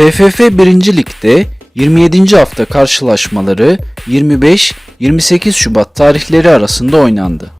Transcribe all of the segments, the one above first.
TFF 1. Lig'de 27. hafta karşılaşmaları 25-28 Şubat tarihleri arasında oynandı.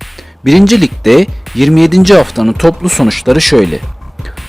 1. Lig'de 27. haftanın toplu sonuçları şöyle.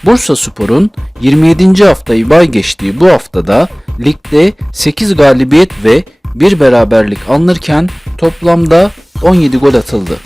Bursa Spor'un 27. haftayı bay geçtiği bu haftada ligde 8 galibiyet ve 1 beraberlik alınırken toplamda 17 gol atıldı.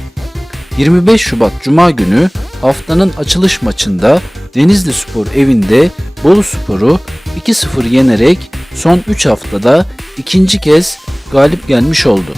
25 Şubat Cuma günü haftanın açılış maçında Denizli Spor evinde Bolu Spor'u 2-0 yenerek son 3 haftada ikinci kez galip gelmiş oldu.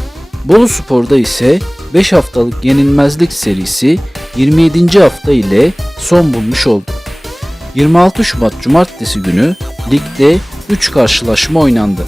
Bolu Spor'da ise 5 haftalık yenilmezlik serisi 27. hafta ile son bulmuş oldu. 26 Şubat Cumartesi günü ligde 3 karşılaşma oynandı.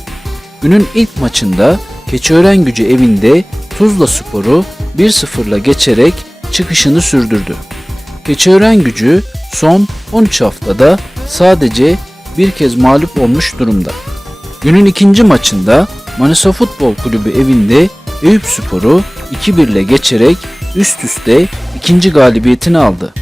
Günün ilk maçında Keçiören Gücü evinde Tuzla Spor'u 1-0'la geçerek çıkışını sürdürdü. Keçiören Gücü son 13 haftada sadece bir kez mağlup olmuş durumda. Günün ikinci maçında Manisa Futbol Kulübü evinde Eyüp Spor'u 2-1 ile geçerek üst üste ikinci galibiyetini aldı.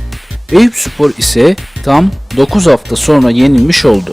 Eyüp Spor ise tam 9 hafta sonra yenilmiş oldu.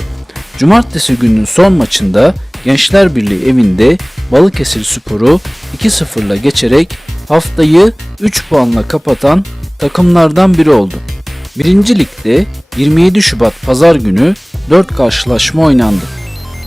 Cumartesi gününün son maçında Gençler Birliği evinde Balıkesir Spor'u 2-0 ile geçerek haftayı 3 puanla kapatan takımlardan biri oldu. 1. Lig'de 27 Şubat Pazar günü 4 karşılaşma oynandı.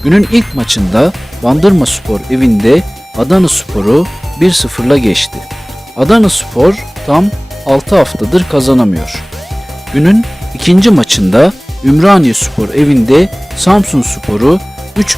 Günün ilk maçında Bandırma Spor evinde Adana Spor'u 1-0 ile geçti. Adana Spor tam 6 haftadır kazanamıyor. Günün ikinci maçında Ümraniye Spor evinde Samsun Spor'u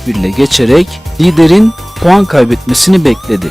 3-1 ile geçerek liderin puan kaybetmesini bekledi.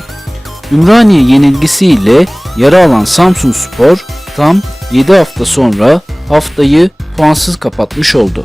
Ümraniye yenilgisiyle yara alan Samsun Spor tam 7 hafta sonra haftayı puansız kapatmış oldu.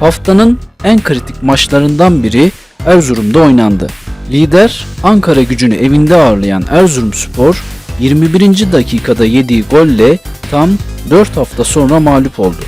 Haftanın en kritik maçlarından biri Erzurum'da oynandı. Lider Ankara gücünü evinde ağırlayan Erzurumspor 21. dakikada yediği golle tam 4 hafta sonra mağlup oldu.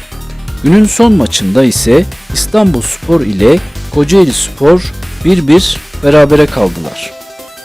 Günün son maçında ise İstanbul Spor ile Kocaeli Spor 1-1 berabere kaldılar.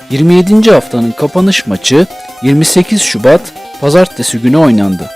27. haftanın kapanış maçı 28 Şubat pazartesi günü oynandı.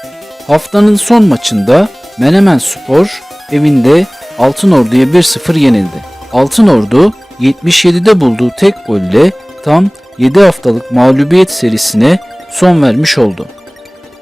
Haftanın son maçında Menemen Spor evinde Altınordu'ya 1-0 yenildi. Altınordu 77'de bulduğu tek golle tam 7 haftalık mağlubiyet serisine son vermiş oldu.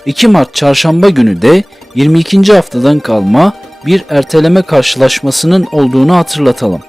2 Mart çarşamba günü de 22. haftadan kalma bir erteleme karşılaşmasının olduğunu hatırlatalım.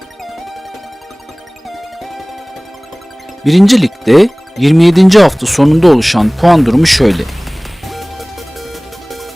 1. Lig'de 27. hafta sonunda oluşan puan durumu şöyle.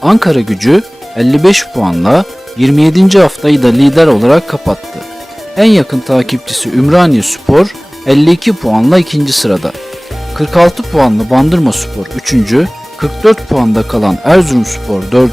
Ankara gücü 55 puanla 27. haftayı da lider olarak kapattı. En yakın takipçisi Ümraniye Spor 52 puanla ikinci sırada. 46 puanlı Bandırma Spor 3. 44 puanda kalan Erzurumspor 4.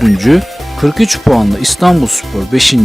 43 puanlı İstanbulspor 5.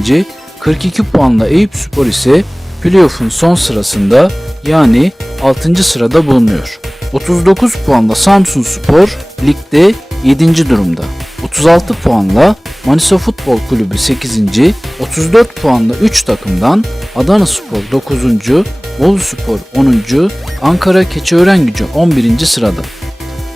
42 puanla Eyüpspor ise playoff'un son sırasında yani 6. sırada bulunuyor. 39 puanla Samsunspor ligde 7. durumda. 36 puanla Manisa Futbol Kulübü 8. 34 puanla 3 takımdan Adana Spor 9. Bolu Spor 10. Ankara Keçiören Gücü 11. sırada.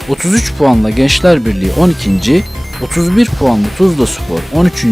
33 puanla Gençler Birliği 12. 31 puanlı Tuzla Spor 13.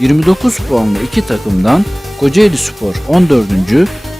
29 puanlı iki takımdan Kocaeli Spor 14.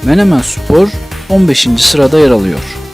Menemen Spor 15. sırada yer alıyor.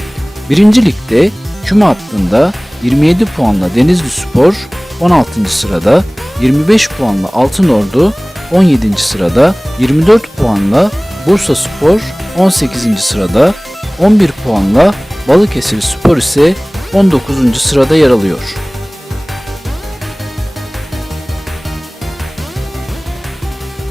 1. Lig'de küme hattında 27 puanla Denizli Spor 16. sırada, 25 puanla Altınordu 17. sırada, 24 puanla Bursa Spor 18. sırada, 11 puanla Balıkesir Spor ise 19. sırada yer alıyor.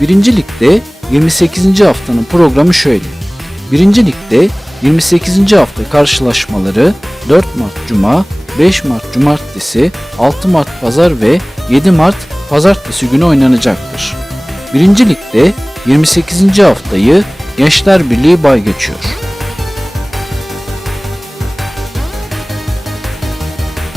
Birinci Lig'de 28. haftanın programı şöyle. Birinci Lig'de 28. hafta karşılaşmaları 4 Mart Cuma, 5 Mart Cumartesi, 6 Mart Pazar ve 7 Mart Pazartesi günü oynanacaktır. Birinci Lig'de 28. haftayı Gençler Birliği bay geçiyor.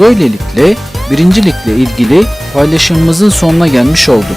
Böylelikle Birinci Lig'le ilgili paylaşımımızın sonuna gelmiş olduk.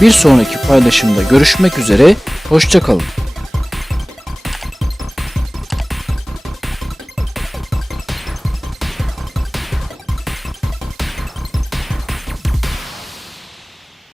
Bir sonraki paylaşımda görüşmek üzere, hoşçakalın.